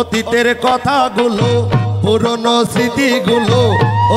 অতীতের কথাগুলো, পুরনো স্মৃতিগুলো,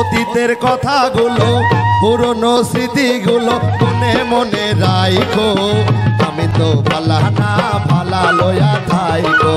অতীতের কথাগুলো, পুরনো স্মৃতিগুলো মনে মনে রাইখো। আমি তো ভালানা ভালা লয়া থাইকো।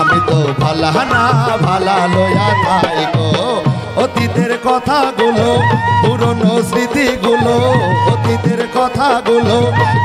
আমি তো ভালানা ভালা লয়া থাইকো। অতীতের কথাগুলো, পুরনো স্মৃতিগুলো, অতীতের কথাগুলো,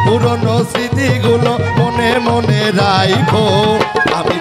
পুরনো স্মৃতিগুলো মনে মনে রাইখো। আমি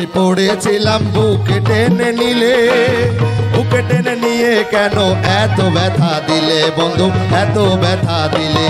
আমি পড়েছিলাম বুকে টেনে নিলে। বুকে টেনে নিয়ে কেন এত ব্যথা দিলে বন্ধু? এত ব্যথা দিলে।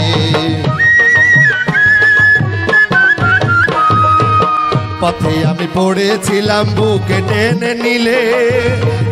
পথে আমি পড়েছিলাম বুকে টেনে নিলে।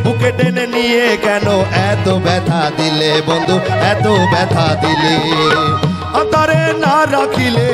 বুকে টেনে নিয়ে কেন এত ব্যথা দিলে বন্ধু? এত ব্যথা দিলে। অন্তরে না রাখিলে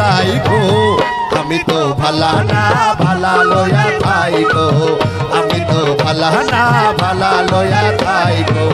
রাইখো। আমি তো ভালা না ভালা লয়া থাইকো আমি তো ভালা না ভালা লয়া থাইকো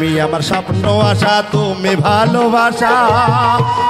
তুমি আমার স্বপ্ন, আশা তুমি ভালোবাসা।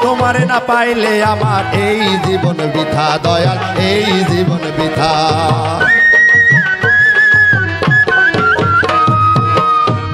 তোমারে না পাইলে আমার এই জীবন বৃথা, দয়াল, এই জীবন বৃথা।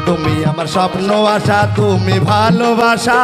তুমি আমার স্বপ্ন, আশা তুমি ভালোবাসা।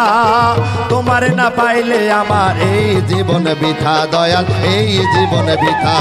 তোমারে না পাইলে আমার এই জীবন বৃথা, দয়াল, এই জীবন বৃথা।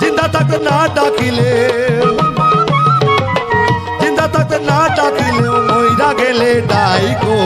চিন্তা থাকতে না ডাকিলে ডাইকো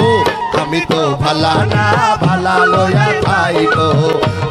আমি তো ভালা না ভালা লয়া থাইকো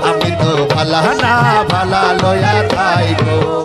আমি তো থাইকো ভালা না ভালা লয়া থাইকো